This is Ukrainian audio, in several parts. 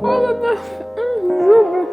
холодно. Зуби.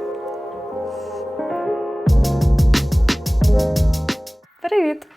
Привіт!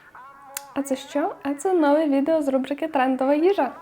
А це що? А це нове відео з рубрики Трендова їжа.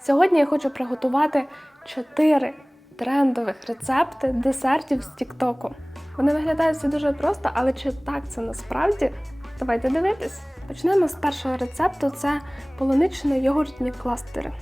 Сьогодні я хочу приготувати 4 трендових рецепти десертів з Тіктоку. Вони виглядають всі дуже просто, але чи так це насправді? Давайте дивитись. Почнемо з першого рецепту: це полунично-йогуртні кластери.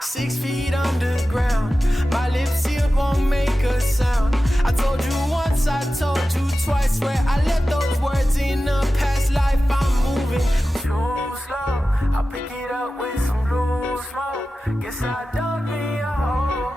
Six feet underground. My lips here won't make a sound. I told you once, I told you twice. Swear I left those words in a past life. I'm moving too slow. I'll pick it up with some blue smoke. Guess I dug me a hole.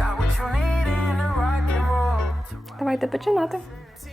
Got what you need in a rock and roll. Давайте починати.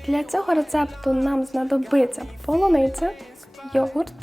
Для цього рецепту нам знадобиться полуниця, йогурт.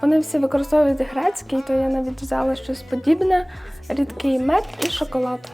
Вони всі використовують грецький, то я навіть взяла щось подібне, рідкий мед і шоколад.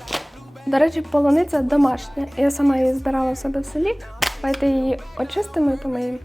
До речі, полуниця домашня. Я сама її збирала в себе в селі. Давайте її очистимо і помиємо.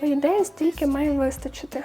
По ідеї, стільки має вистачити.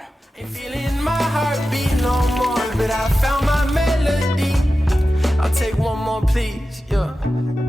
I'll take one more, please, yeah.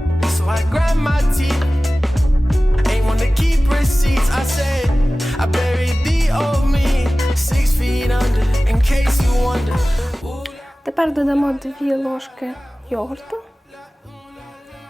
Тепер додамо дві ложки йогурту,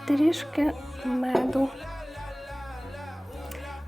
трішки меду.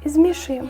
І змішуємо.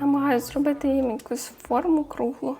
Намагаюсь зробити їм якусь форму круглу.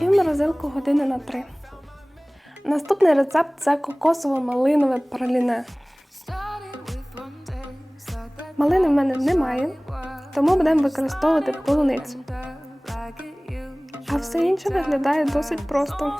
І в морозилку години на три. Наступний рецепт це кокосово-малинове праліне. Малини в мене немає, тому будемо використовувати полуницю. А все інше виглядає досить просто.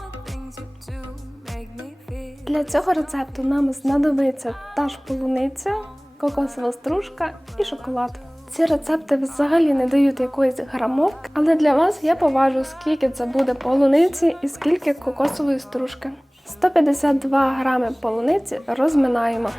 Для цього рецепту нам знадобиться та ж полуниця, кокосова стружка і шоколад. Ці рецепти взагалі не дають якоїсь грамовки, але для вас я поважу, скільки це буде полуниці і скільки кокосової стружки. 152 грами полуниці розминаємо.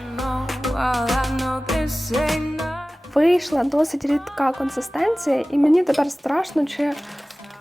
Вийшла досить рідка консистенція, і мені тепер страшно, чи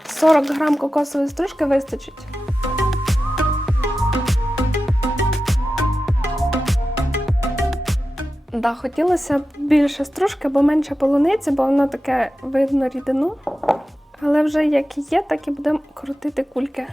40 грам кокосової стружки вистачить. Да, хотілося б більше стружки, бо менше полуниці, бо воно таке видно рідину. Але вже як є, так і будемо крутити кульки.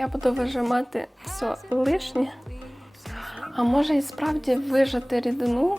Я буду вижимати все лишнє. А може і справді вижати рідину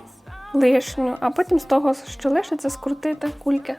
лишню, а потім з того, що лишиться, скрутити кульки.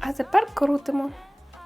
А тепер крутимо.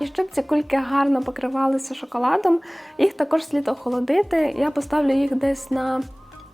І щоб ці кульки гарно покривалися шоколадом, їх також слід охолодити. Я поставлю їх десь на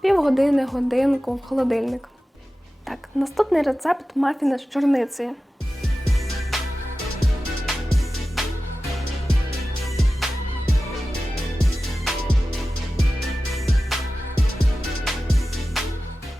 півгодини, годинку в холодильник. Так, наступний рецепт мафіни з чорницею.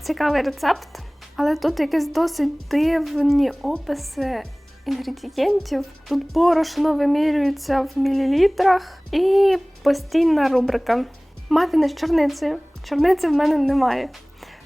Цікавий рецепт, але тут якісь досить дивні описи інгредієнтів. Тут борошно вимірюється в мілілітрах і постійна рубрика. Мафіни з чорницею. Чорниці в мене немає,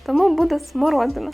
тому буде смородина.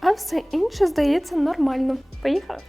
А все інше здається нормально. Поїхали!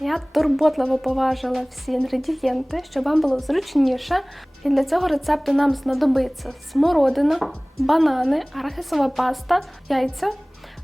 Я турботливо поважила всі інгредієнти, щоб вам було зручніше. І для цього рецепту нам знадобиться смородина, банани, арахісова паста, яйця,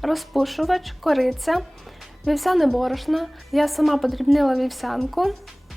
розпушувач, кориця, вівсяне борошно. Я сама подрібнила вівсянку,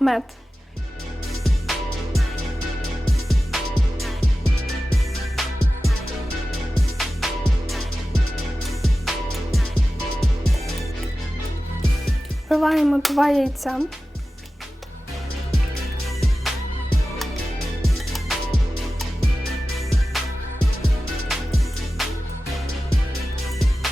мед. Вбиваємо два яйця.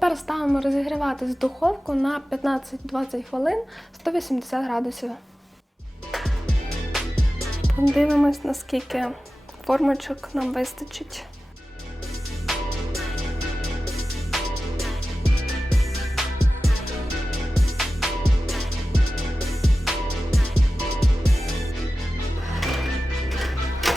Тепер ставимо розігрівати з духовку на 15-20 хвилин 180 градусів. Подивимось, наскільки формочок нам вистачить.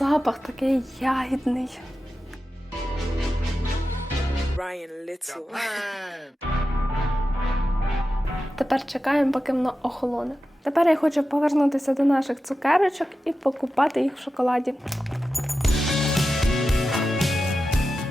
Запах такий ягідний. Ryan Little. Тепер чекаємо, поки воно охолоне. Тепер я хочу повернутися до наших цукерочок і покупати їх в шоколаді.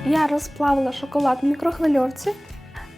Я розплавила шоколад в мікрохвильовці.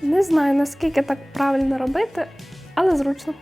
Не знаю, наскільки так правильно робити, але зручно.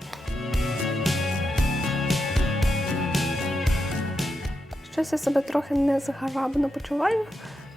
Щось я себе трохи незграбно почуваю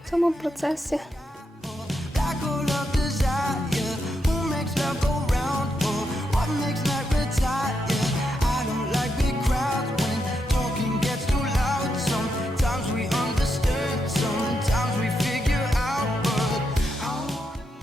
в цьому процесі.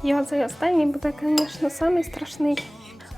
І оцей останній буде, звісно, самий страшний.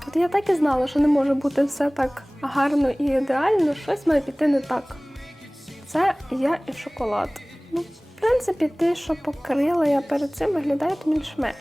От я так і знала, що не може бути все так гарно і ідеально, щось має піти не так. Це я і шоколад. Ну, в принципі, ті, що покрила я перед цим, виглядають більш-менш.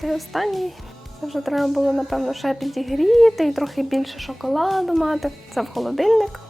Цей останній, це вже треба було, напевно, ще підігріти і трохи більше шоколаду мати. Це в холодильник.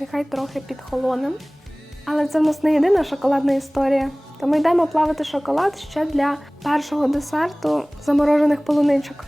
Нехай трохи підхолонем. Але це в нас не єдина шоколадна історія. То ми йдемо плавати шоколад ще для першого десерту заморожених полуничок.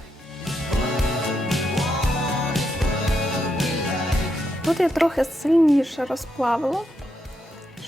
Тут я трохи сильніше розплавила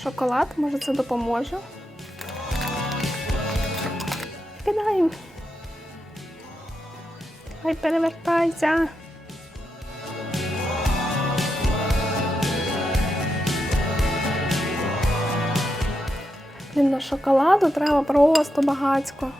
шоколад, може це допоможе. Кидаємо. Хай перевертайся. Блін, на шоколаду треба просто багацько.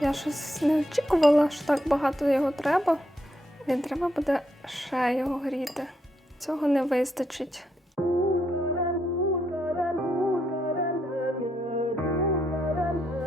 Я щось не очікувала, що так багато його треба. Блін, треба буде ще його гріти. Цього не вистачить.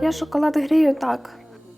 Я шоколад грію так.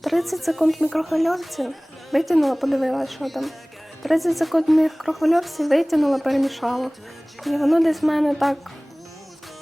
30 секунд мікрохвильовці. Витягнула, подивилася, що там. 30 секунд мікрохвильовці витягнула, перемішала. І воно десь в мене так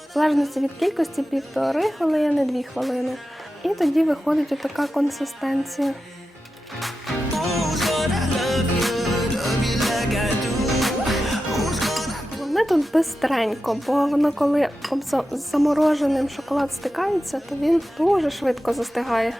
в залежності від кількості півтори хвилини, дві хвилини. І тоді виходить отака консистенція. Воно тут бистренько, бо воно коли з замороженим шоколад стикається, то він дуже швидко застигає.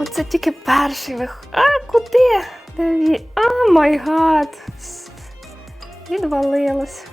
Оце тільки перший вих. А куди? Деві. А май гад. Відвалилось.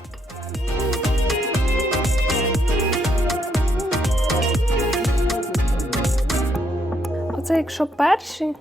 Оце якщо перший,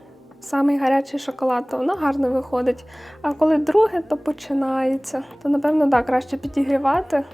самий гарячий шоколад, то воно гарно виходить. А коли друге, то починається. То, напевно, так, краще підігрівати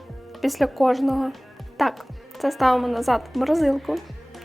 після кожного. Так, це ставимо назад в морозилку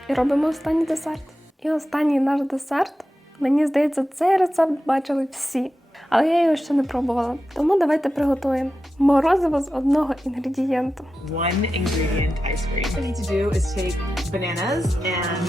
і робимо останній десерт. І останній наш десерт, мені здається, цей рецепт бачили всі. Але я його ще не пробувала. Тому давайте приготуємо морозиво з одного інгредієнту. One ingredient ice cream. What you need to do is take bananas and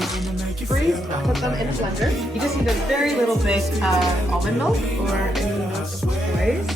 freeze, put them in a blender. You just need a very little bit of almond milk or any milk of choice.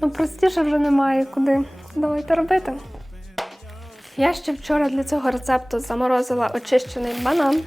Ну, простіше вже немає куди. Давайте робити. Я ще вчора для цього рецепту заморозила очищений банан.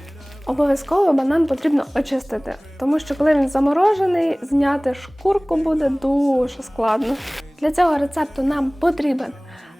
Обов'язково банан потрібно очистити, тому що коли він заморожений, зняти шкурку буде дуже складно. Для цього рецепту нам потрібен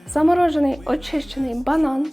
заморожений очищений банан,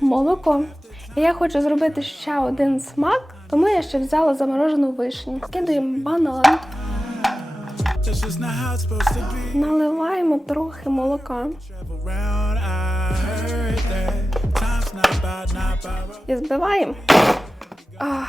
молоко. І я хочу зробити ще один смак, тому я ще взяла заморожену вишню. Кидаємо банан. Наливаємо трохи молока і збиваємо. Ах,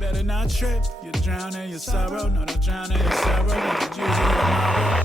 Better not trip. You're drowning your sorrow. No, don't drown in your sorrow. You could use it tomorrow.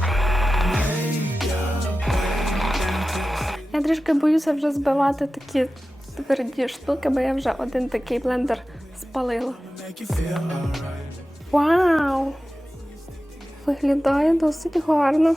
Make your way down to the я трішки боюся вже збивати такі тверді штуки, бо я вже один такий блендер спалила. Make you feel alright. Вау! Виглядає досить гарно.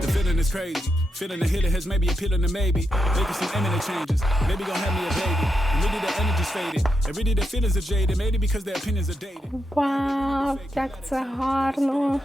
The feeling is crazy. Feeling the hitter has maybe appealing to maybe. Making some imminent changes. Maybe gonna have me a baby. And really the energy's faded. And really the feelings are jaded. Maybe because their opinions are dated. Вау, як це гарно!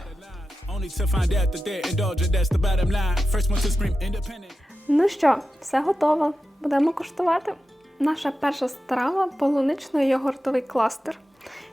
Only to find out that they're indulgent. That's the bottom line. First one to scream independent. Ну що, все готово. Будемо куштувати. Наша перша страва полунично-йогуртовий кластер.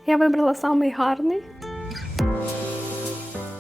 Я вибрала самий гарний.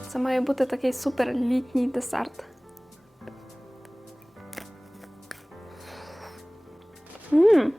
Це має бути такий супер літній десерт. Мм.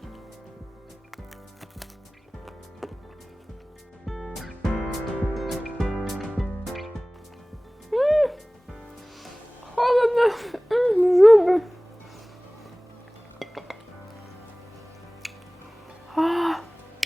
Холодно. Зуби.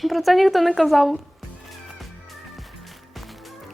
Про це ніхто не казав.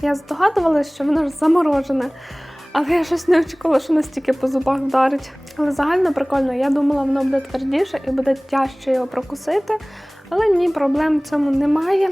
Я здогадувалася, що воно ж заморожене, але я щось не очікувала, що настільки по зубах вдарить. Але загально прикольно, я думала, воно буде твердіше і буде тяжче його прокусити. Але ні, проблем в цьому немає.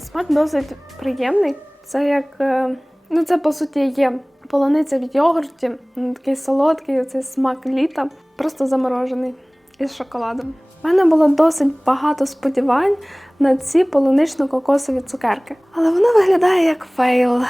Смак досить приємний. Це як. е, Ну, це по суті є полуниця в йогурті, такий солодкий, цей смак літа, просто заморожений із шоколадом. У мене було досить багато сподівань на ці полунично-кокосові цукерки. Але воно виглядає як фейл.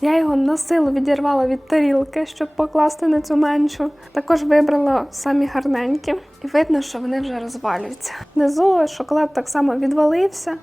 Я його на силу відірвала від тарілки, щоб покласти на цю меншу. Також вибрала самі гарненькі. І видно, що вони вже розвалюються. Внизу шоколад так само відвалився.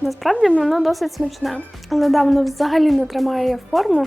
Насправді воно досить смачне, але да, воно взагалі не тримає форму,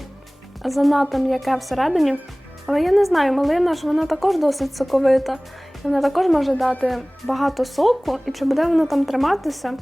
занадто м'яке всередині. Але я не знаю, малина ж вона також досить соковита. І вона також може дати багато соку, і чи буде воно там триматися,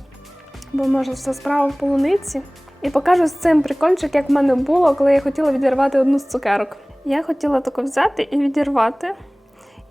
бо може вся справа в полуниці. І покажу з цим прикольчик, як в мене було, коли я хотіла відірвати одну з цукерок. Я хотіла тако взяти і відірвати.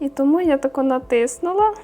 І тому я тако натиснула,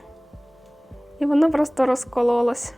і воно просто розкололось.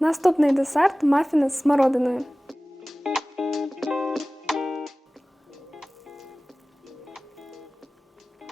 Наступний десерт мафіни з смородиною.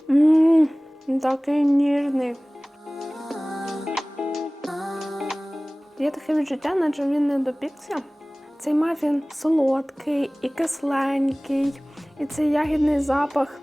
Ммм, такий ніжний. Є таке відчуття, наче він не допікся. Цей мафін солодкий і кисленький, і цей ягідний запах.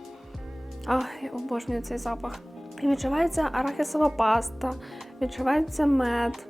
Ах, я обожнюю цей запах. І відчувається арахісова паста, відчувається мед.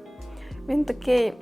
Він такий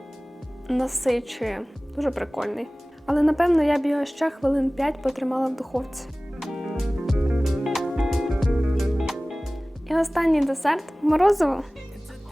насичує, дуже прикольний. Але напевно я б його ще хвилин 5 потримала в духовці. І останній десерт морозиво.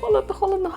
Холодно, холодно.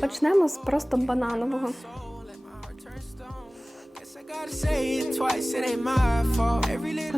Почнемо з просто бананового.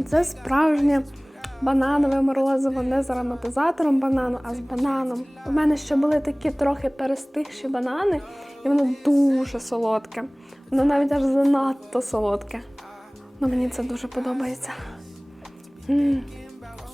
це справжнє бананове морозиво не з ароматизатором банану, а з бананом. У мене ще були такі трохи перестигші банани, і воно дуже солодке. Воно навіть аж занадто солодке. Ну, мені це дуже подобається. м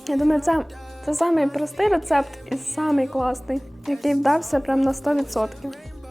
Я думаю, це, це самий простий рецепт і самий класний, який вдався прям на 100%.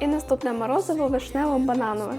І наступне морозиво вишнево-бананове.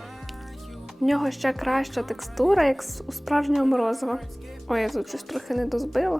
В нього ще краща текстура, як у справжнього морозива. Ой, я тут щось трохи не дозбила.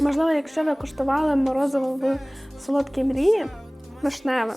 Можливо, якщо ви куштували морозиво в солодкій мрії, вишневе.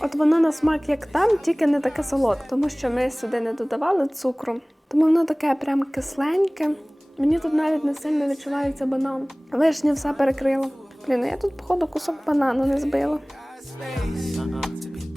От воно на смак як там, тільки не таке солодке, тому що ми сюди не додавали цукру. Тому воно таке прям кисленьке. Мені тут навіть не сильно відчувається банан. Вишня все перекрила. Блін, я тут, походу, кусок банану не збила.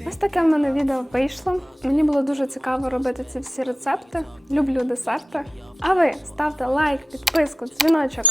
Ось таке в мене відео вийшло. Мені було дуже цікаво робити ці всі рецепти. Люблю десерти. А ви ставте лайк, підписку, дзвіночок.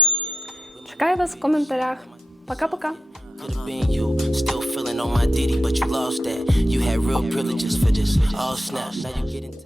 Чекаю вас в коментарях. Пока-пока. Could have been you, still feeling on my ditty, but you lost that. You had real privileges for this. All snap, now you getting.